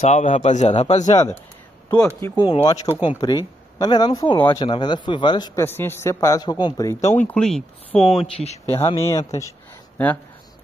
Salve, rapaziada. Rapaziada, tô aqui com o lote que eu comprei. Na verdade não foi um lote, na verdade foi várias pecinhas separadas que eu comprei. Então inclui fontes, ferramentas, né?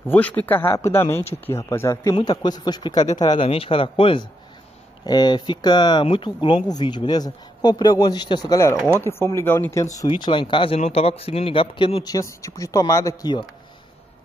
Vou explicar rapidamente aqui, rapaziada. Tem muita coisa, se for explicar detalhadamente cada coisa, é, fica muito longo o vídeo, beleza? Comprei algumas extensões. Galera, ontem fomos ligar o Nintendo Switch lá em casa e não tava conseguindo ligar porque não tinha esse tipo de tomada aqui, ó.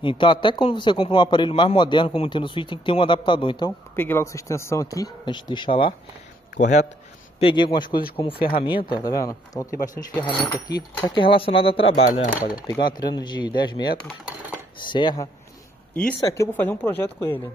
Então, até quando você compra um aparelho mais moderno como o Nintendo Switch, tem que ter um adaptador. Então, peguei logo essa extensão aqui, antes de deixar lá, correto? Peguei algumas coisas como ferramenta, tá vendo? Então tem bastante ferramenta aqui. Isso aqui é relacionado a trabalho, né, rapaziada? Peguei uma treino de 10 metros, serra. Isso aqui eu vou fazer um projeto com ele.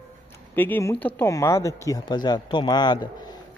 Peguei muita tomada aqui, rapaziada. Tomada,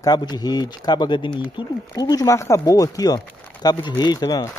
cabo de rede, cabo HDMI, tudo, tudo de marca boa aqui, ó. Cabo de rede, tá vendo?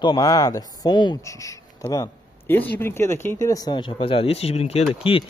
Tomada, fontes, tá vendo? Esses brinquedos aqui é interessante, rapaziada. Esses brinquedos aqui,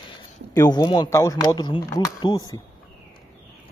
eu vou montar os módulos Bluetooth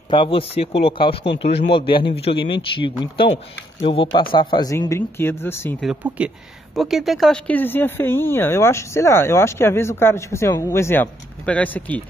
para você colocar os controles modernos em videogame antigo. Então, eu vou passar a fazer em brinquedos assim, entendeu? Por quê? Porque tem aquelas casezinhas feinhas. Eu acho, sei lá, eu acho que às vezes o cara, tipo assim, um exemplo, vou pegar esse aqui.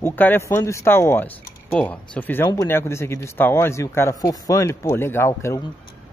O cara é fã do Star Wars. Porra, se eu fizer um boneco desse aqui do Star Wars e o cara for fã, ele, pô, legal, quero um,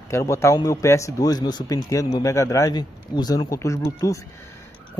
quero botar o meu PS2, meu Super Nintendo, meu Mega Drive usando controles Bluetooth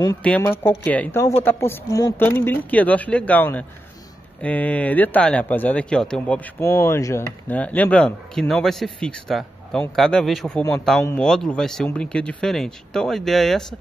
com um tema qualquer. Então eu vou estar tá montando em brinquedo, eu acho legal, né? É, detalhe, rapaziada, aqui ó, tem um Bob Esponja, né? Lembrando que não vai ser fixo, tá? Então cada vez que eu for montar um módulo vai ser um brinquedo diferente. Então a ideia é essa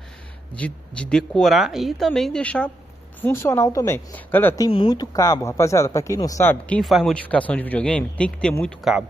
de, de decorar e também deixar funcional também. Galera, tem muito cabo, rapaziada. Para quem não sabe, quem faz modificação de videogame tem que ter muito cabo.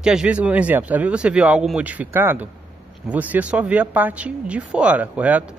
Que às vezes, um exemplo, às vezes você vê algo modificado, você só vê a parte de fora, correto?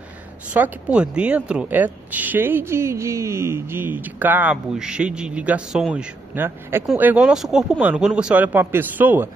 Só que por dentro é cheio de, de, de, de cabos, cheio de ligações, né? É, com, é igual o nosso corpo humano. Quando você olha para uma pessoa,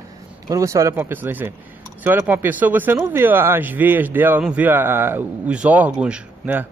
quando você olha para uma pessoa, assim, você olha para uma pessoa, você não vê as veias dela, não vê a, a, os órgãos, né?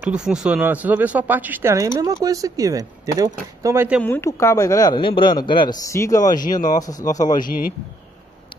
Tudo funcionando, você só vê só a parte externa. É a mesma coisa isso aqui, velho. Entendeu? Então vai ter muito cabo aí, galera. Lembrando, galera, siga a lojinha nossa, nossa lojinha aí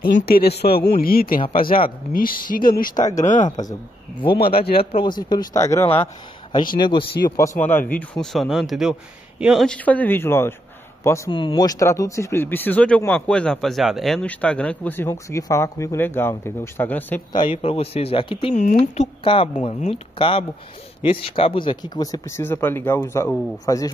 interessou em algum item, rapaziada, me siga no Instagram, rapaziada. Vou mandar direto para vocês pelo Instagram lá. A gente negocia, posso mandar vídeo funcionando, entendeu? E antes de fazer vídeo, lógico, posso mostrar tudo que vocês precisam. Precisou de alguma coisa, rapaziada? É no Instagram que vocês vão conseguir falar comigo legal, entendeu? O Instagram sempre tá aí para vocês. Aqui tem muito cabo, mano, muito cabo. Esses cabos aqui que você precisa para ligar os, o, fazer as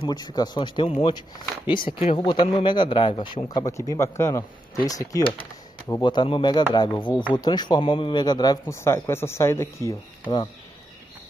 modificações, tem um monte. Esse aqui eu já vou botar no meu Mega Drive. Achei um cabo aqui bem bacana, ó. Que esse aqui, ó vou botar no meu Mega Drive. Eu vou, vou transformar o meu Mega Drive com, com essa saída aqui, ó. Tá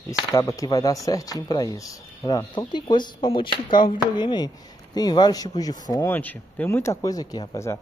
Esse cabo aqui vai dar certinho para isso. Tá então tem coisas para modificar o videogame aí. Tem vários tipos de fonte. Tem muita coisa aqui, rapaziada.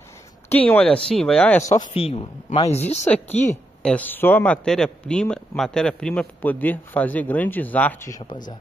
Quem olha assim vai, ah, é só fio. Mas isso aqui é só matéria-prima, matéria-prima para poder fazer grandes artes, rapaziada.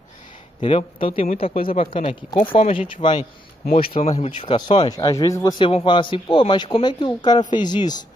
Entendeu? Então tem muita coisa bacana aqui. Conforme a gente vai mostrando as modificações, às vezes vocês vão falar assim, pô, mas como é que o cara fez isso?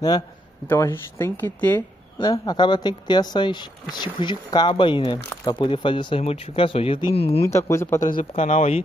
Né? Então a gente tem que ter, né? Acaba tem que ter essas, esses tipos de cabo aí, né? Para poder fazer essas modificações. Eu tenho muita coisa para trazer pro canal aí,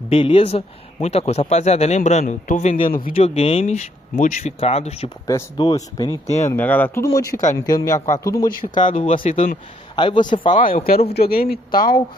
beleza? Muita coisa. Rapaziada, lembrando, eu tô vendendo videogames modificados, tipo PS2, Super Nintendo, Mega Drive, tudo modificado, Nintendo 64, tudo modificado, aceitando. Aí você fala, ah, eu quero um videogame tal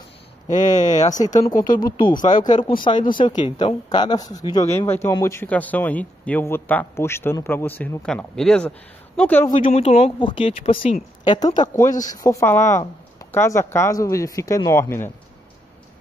é, aceitando o controle Bluetooth. Aí eu quero com saída não sei o que. Então cada videogame vai ter uma modificação aí e eu vou estar tá postando para vocês no canal, beleza? Não quero um vídeo muito longo porque tipo assim é tanta coisa se for falar casa a casa fica enorme, né?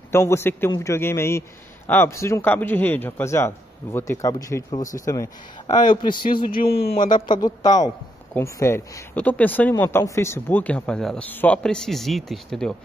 Então você que tem um videogame aí, ah, eu preciso de um cabo de rede, rapaziada. Eu vou ter cabo de rede para vocês também. Ah, eu preciso de um adaptador tal. Confere. Eu tô pensando em montar um Facebook, rapaziada, só para esses itens, entendeu?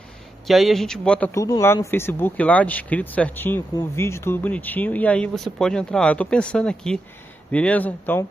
Que aí a gente bota tudo lá no Facebook lá descrito certinho com o vídeo tudo bonitinho e aí você pode entrar lá. Eu tô pensando aqui, beleza? Então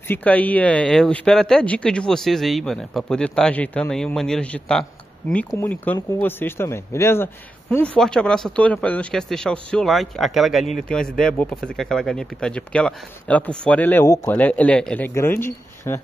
fica aí, é, é eu espero até a dica de vocês aí, mano, para poder estar tá ajeitando aí maneiras de estar tá me comunicando com vocês também, beleza? Um forte abraço a todos, rapaziada. Não esquece de deixar o seu like. Aquela galinha tem umas ideias boas para fazer com aquela galinha pitadinha, porque ela, ela por fora ela é oco, ela é, ela é, ela é grande, né?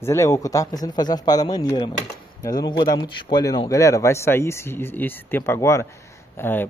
Mas ela é oco. Eu tava pensando em fazer umas paradas maneiras, mano. Mas eu não vou dar muito spoiler não. Galera, vai sair esse, esse tempo agora. É,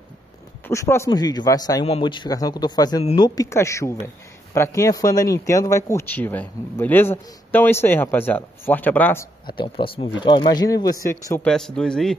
os próximos vídeos vai sair uma modificação que eu tô fazendo no Pikachu, velho. Pra quem é fã da Nintendo vai curtir, velho. Beleza? Então é isso aí, rapaziada. Forte abraço. Até o próximo vídeo. Ó, imagine você com seu PS2 aí.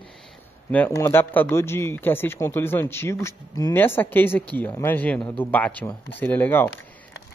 né, um adaptador de que aceite controles antigos nessa case aqui, ó. Imagina, do Batman. Não seria legal?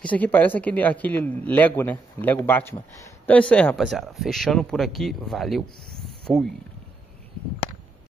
Isso aqui parece aquele, aquele Lego, né? Lego Batman. Então é isso aí, rapaziada. Fechando por aqui. Valeu. Fui.